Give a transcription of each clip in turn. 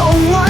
เข้าไว้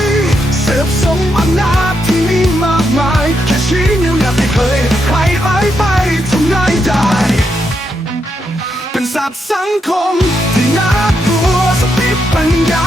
เสืบสมอำนาจที่มีมากมาย แค่ชี้นิ้วอยากให้เคยใครหายไปทำนายได้ เป็นสัตว์สังคมที่น่ากลัวสติปัญญา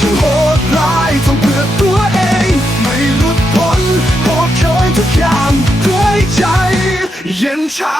ช่างโหดร้ายต้องเพื่อตัวเอง ไม่หลุดพ้นเพรเคยทุกอย่างด้วยใจ เย็นชา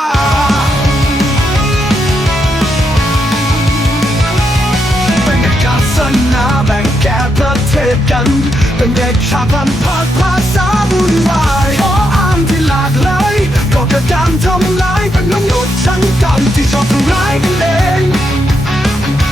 ประเทศกันเป็นเด็กชาพันธุ์พักภาษาบุญวายขออ้างที่หลากหลายก็กิดการทำลายเป็นมนุษย์ทั้งกรรมที่ชอบทำร้ายกันเอง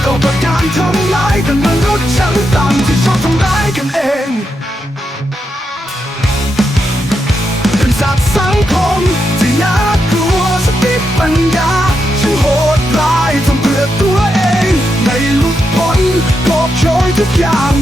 ก็เกิดการทำลายเป็นมนุษย์ทั้งกรรมที่ชอบทำร้ายกันเองเป็นสัตว์สังคมที่น่ากลัวสติปัญญาช่างโหดร้ายทำเพื่อตัวเองไม่หลุดพ้นกอบโชยทุกอย่าง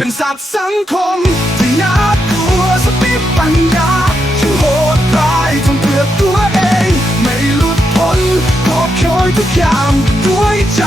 เป็นสัตว์สังคมที่น่ากลัวสติปัญญาช่างโหดร้ายทำเพื่อตัวเอง ไม่หลุดพ้นขอบโชยทุกอย่างด้วยใจ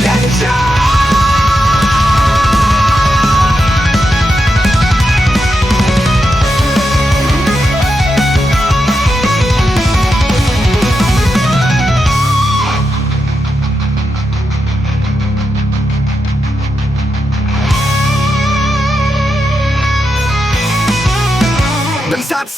เย็นชา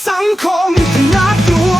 สังคมที่น่ากลัว